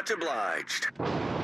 Much obliged.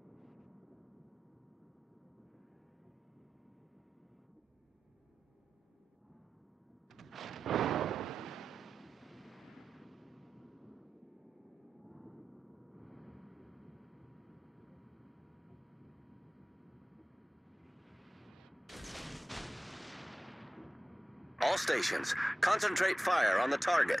All stations, concentrate fire on the target.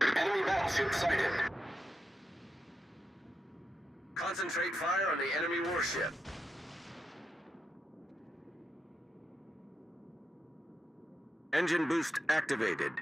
Enemy battleship sighted. Concentrate fire on the enemy warship. Engine boost activated.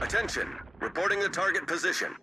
Attention, reporting the target position.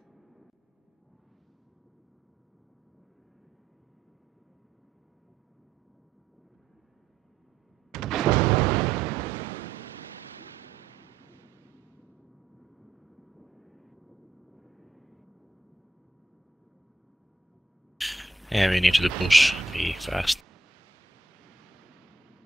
Yeah, we need to push. Be fast.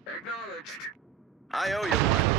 Acknowledged. I owe you one.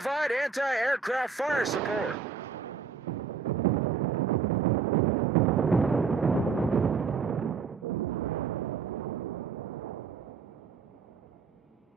Provide anti-aircraft fire support.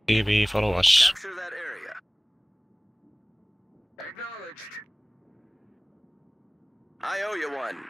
TV, follow us. Capture that area. Acknowledged. I owe you one.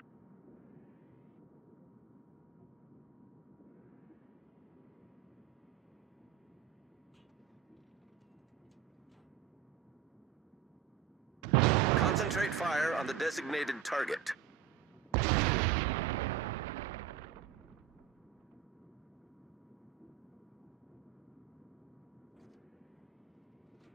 Concentrate fire on the designated target.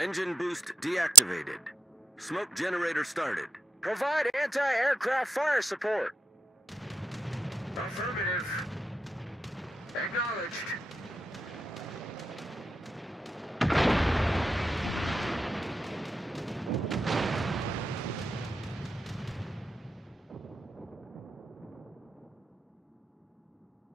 Engine boost deactivated. Smoke generator started. Provide anti-aircraft fire support. Affirmative. Acknowledged.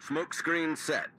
Smoke screen set.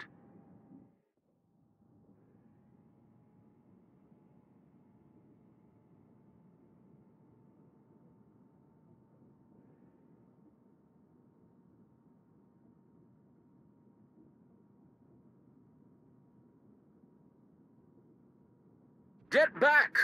Get back!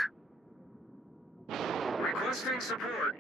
Requesting support.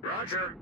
Roger.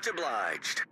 Much obliged.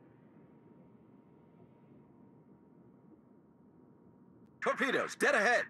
Torpedoes, dead ahead.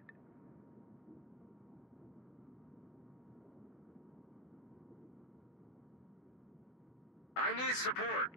I need support.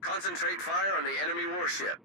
Concentrate fire on the enemy warship.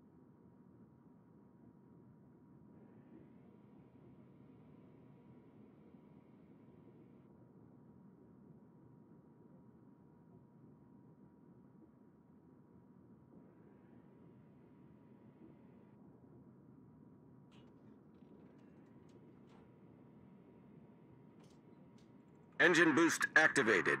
Engine boost activated.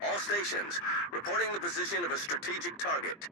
All stations, reporting the position of a strategic target.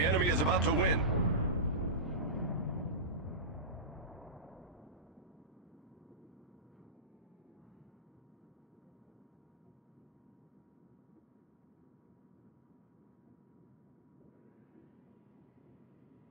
The enemy is about to win.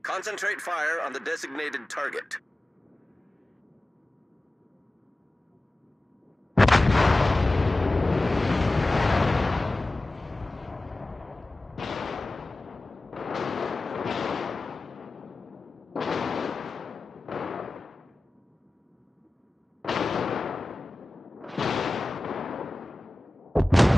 Concentrate fire on the designated target.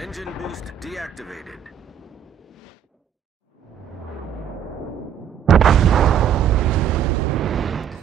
Engine boost deactivated.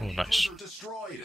Oh, nice. Cruiser destroyed.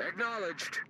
Acknowledged.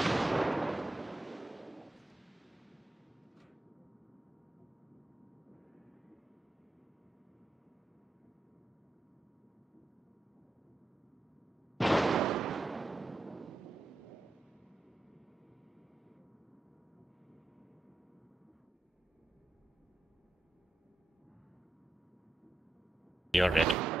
You're red.